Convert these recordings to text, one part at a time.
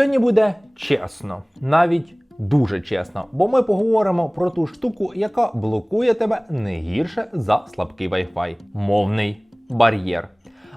Сьогодні буде чесно, навіть дуже чесно, бо ми поговоримо про ту штуку, яка блокує тебе не гірше за слабкий Wi-Fi. мовний бар'єр.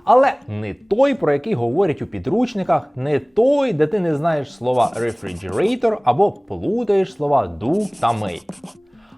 Але не той, про який говорять у підручниках, не той, де ти не знаєш слова refrigerator або плутаєш слова do та make.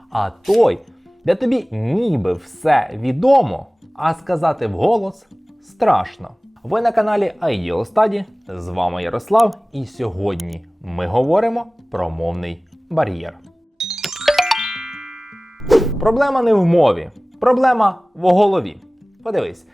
А той, де тобі ніби все відомо, а сказати вголос страшно. Ви на каналі Ideal Study, з вами Ярослав, і сьогодні ми говоримо про мовний бар'єр. Проблема не в мові, проблема в голові. Подивись,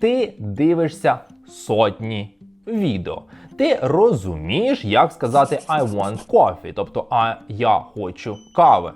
ти дивишся сотні відео. Ти розумієш, як сказати I want coffee, тобто а я хочу кави.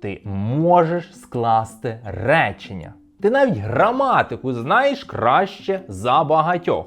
Ти можеш скласти речення. Ти навіть граматику знаєш краще за багатьох.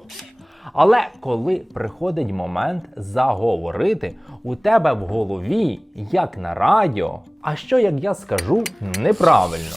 Але коли приходить момент заговорити, у тебе в голові, як на радіо, а що як я скажу неправильно.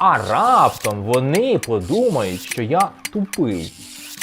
А раптом вони подумають, що я тупий.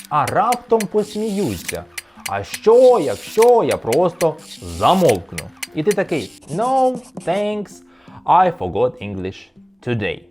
А раптом посміються. А що, якщо я просто замовкну? І ти такий No, thanks, I forgot English today.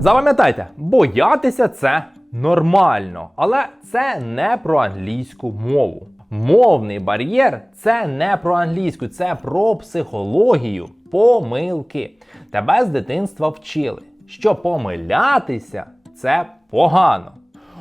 Запам'ятайте, боятися це нормально, але це не про англійську мову. Мовний бар'єр це не про англійську, це про психологію, помилки. Тебе з дитинства вчили, що помилятися це погано.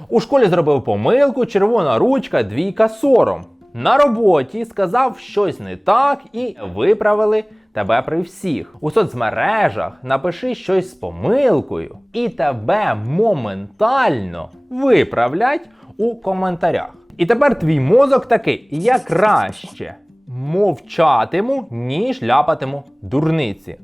У школі зробив помилку, червона ручка, двійка сором. На роботі сказав щось не так і виправили тебе при всіх. У соцмережах напиши щось з помилкою, і тебе моментально виправлять у коментарях. І тепер твій мозок такий: я краще мовчатиму, ніж ляпатиму дурниці.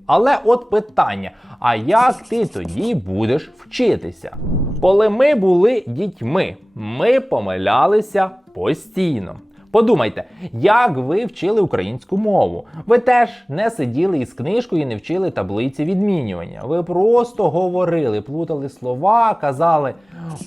Але от питання: а як ти тоді будеш вчитися? Коли ми були дітьми, ми помилялися постійно. Подумайте, як ви вчили українську мову. Ви теж не сиділи із книжкою і не вчили таблиці відмінювання. Ви просто говорили, плутали слова, казали: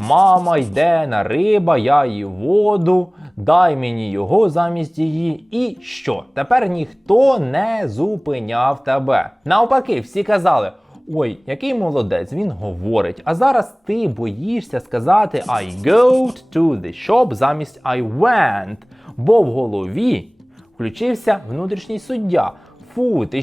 Мама йде на риба, я її воду, дай мені його замість її. І що? Тепер ніхто не зупиняв тебе. Навпаки, всі казали. Ой, який молодець, він говорить. А зараз ти боїшся сказати I go to the shop замість I went, бо в голові включився внутрішній суддя. Фу, ти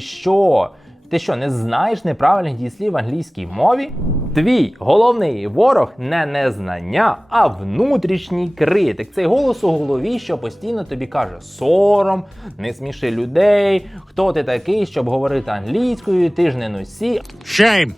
що? Ти що, не знаєш неправильних дієслів в англійській мові? Твій головний ворог не незнання, а внутрішній критик. Цей голос у голові, що постійно тобі каже сором, не сміши людей, хто ти такий, щоб говорити англійською, ти ж не носі. Shame.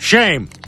Shame.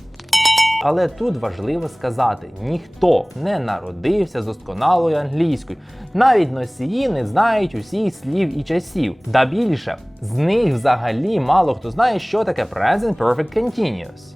Але тут важливо сказати: ніхто не народився з досконалою англійською. Навіть носії не знають усіх слів і часів. Да більше, з них взагалі мало хто знає, що таке Present Perfect Continuous.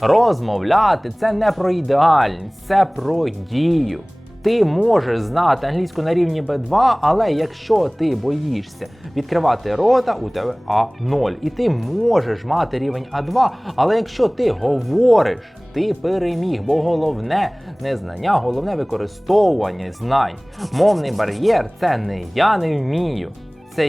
Розмовляти це не про ідеальність, це про дію. Ти можеш знати англійську на рівні B2, але якщо ти боїшся відкривати рота, у тебе А0. І ти можеш мати рівень А2, але якщо ти говориш, ти переміг, бо головне не знання, головне використовування знань. Мовний бар'єр це не я не вмію. Це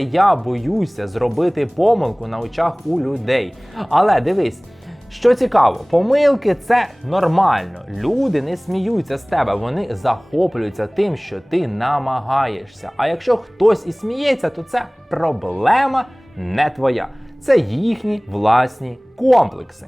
я боюся зробити помилку на очах у людей. Але дивись. Що цікаво, помилки це нормально. Люди не сміються з тебе, вони захоплюються тим, що ти намагаєшся. А якщо хтось і сміється, то це проблема не твоя. Це їхні власні комплекси.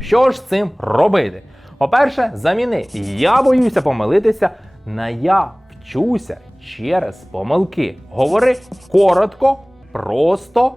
Що ж з цим робити? По-перше, заміни я боюся помилитися на я вчуся через помилки. Говори коротко, просто,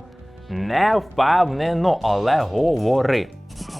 не впевнено, але говори.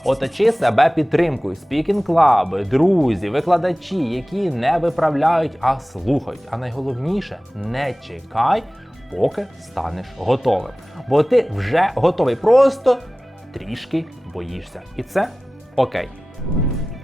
Оточи себе підтримкою, спікінг клаби, друзі, викладачі, які не виправляють, а слухають. А найголовніше не чекай, поки станеш готовим. Бо ти вже готовий, просто трішки боїшся. І це окей.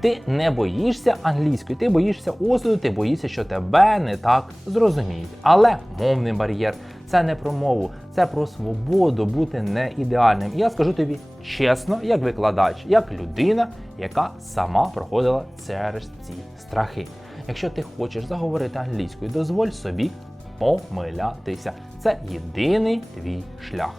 Ти не боїшся англійської, ти боїшся осуду, ти боїшся, що тебе не так зрозуміють. Але мовний бар'єр це не про мову, це про свободу бути не ідеальним. І я скажу тобі чесно, як викладач, як людина, яка сама проходила через ці страхи. Якщо ти хочеш заговорити англійською, дозволь собі помилятися. Це єдиний твій шлях.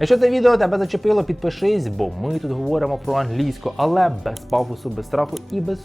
Якщо це відео тебе зачепило, підпишись, бо ми тут говоримо про англійську, але без пафосу, без страху і без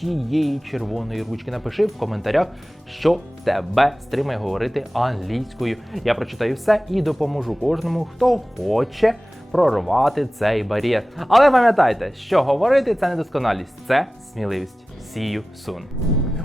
тієї червоної ручки. Напиши в коментарях, що тебе стримає говорити англійською. Я прочитаю все і допоможу кожному, хто хоче прорвати цей бар'єр. Але пам'ятайте, що говорити це недосконалість, це сміливість. See you soon.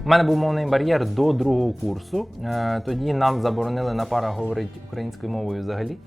У мене був мовний бар'єр до другого курсу. Е, Тоді нам заборонили на парах говорити українською мовою взагалі.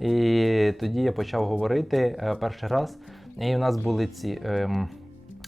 І тоді я почав говорити е, перший раз. І у нас були ці ем,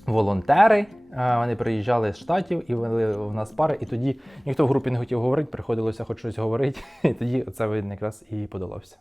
волонтери. е, Вони приїжджали з штатів і вели в нас пари. І тоді ніхто в групі не хотів говорити, приходилося хоч щось говорити. І тоді це якраз і подолався.